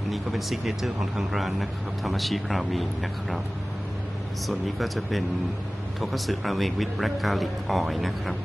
เป็นซิกเนเจอร์ของทางร้านนะครับทามาชิราเมงนะครับ ส่วนนี้ก็จะเป็นโทคัตสึราเมงวิดแบล็กกาลิกออยนะครับ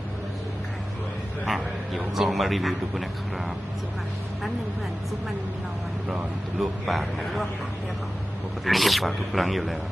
อะเดี๋ยวลองมารีวิวดูนะครับซุปอะแป๊บนึงเพื่อนซุปมันร้อนร้อนลวกปากนะคลรัวบกปากเดี๋ยวก่อนปกติลวกปากทุกครั้งอยู่แล้ว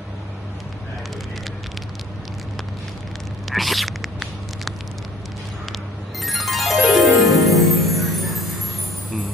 อืม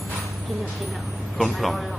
กินเถอะกินเถอะกลมกล่อมนร้อน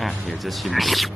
อะเดี๋ยวจะชิมดูๆชิม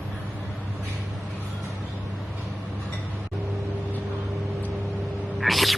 ดูสิ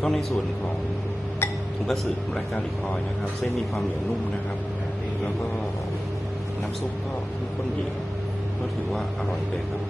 ก็ในส่วนของ ถุงกระสือแบล็กกาลิกออยนะครับ เส้นมีความเหนียวนุ่มนะครับ แล้วก็น้ำซุปก็ข้นดีก็ถือว่าอร่อยเลยครับ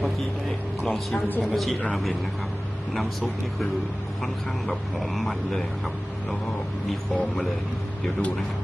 เมื่อกี้ได้ลองชิมทามาชิราเมนนะครับ น้ำซุปนี่คือค่อนข้างแบบหอมมันเลยอะครับ แล้วก็มีฟองมาเลย เดี๋ยวดูนะครับ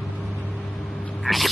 นะคะ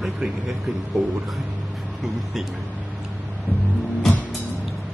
ได้กลิ่นได้กลิ่นปูด้วยดูสินะ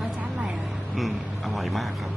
รสชาติใหม่เลยอะอืมอ ร่อยมากครับ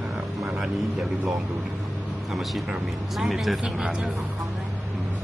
ถ้ามาร้านนี้อย่าลืมลองดูนะครับทามาชิราเมนซิไม่เนเป็นเจอร์ซิทากงเนร้านเจเลอยร์ของเขาเลย อืม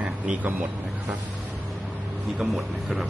อะนี่ก็หมดนะครับ นี่ก็หมดนะครับ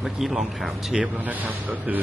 เมื่อกี้ลองถามเชฟแล้วนะครับ ก็คือ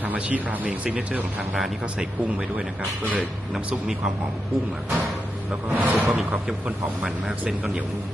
ทามาชิราเมงซิกเนเจอร์ของทางร้านนี้ก็ใส่กุ้งไว้ด้วยนะครับ ก็เลยน้ำซุปมีความหอมกุ้งอะครับแล้วก็น้ำซุปก็มีความเข้มข้นหอมมันมาก เส้นก็เหนียวนุ่ม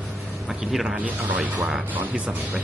มากินที่ร้านนี้อร่อยกว่าตอนที่สั่งไป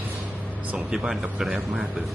ส่งที่บ้านกับแกร็บมากเลย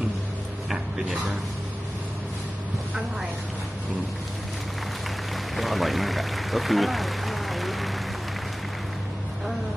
อืมอะเป็นไงบ้างอร่อยอะอืมก็อร่อยมากอะก็คืออร่อยอร่อยเออ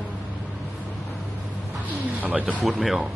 อร่อยจะพูดไม่ออก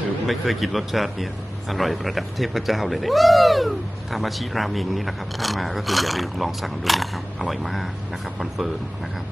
คือไม่เคยกินรสชาติเนี้ยอร่อยระดับเทพเจ้าเลยเนี่ยทามาชิราเมงนี่นะครับ ถ้ามาก็คืออย่าลืมลองสั่งดูนะครับ อร่อยมากนะครับคอนเฟิร์มนะครับ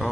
ก็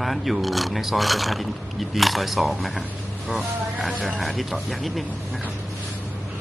ร้านอยู่ในซอยประชาธินยินดีซอยสองนะฮะ ก็อาจจะหาที่จอดยากนิดนึงนะครับ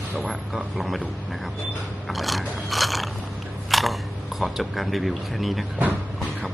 แต่ว่าก็ลองมาดูนะครับอร่อยมากครับ ก็ขอจบการรีวิวแค่นี้นะครับ ขอบคุณครับ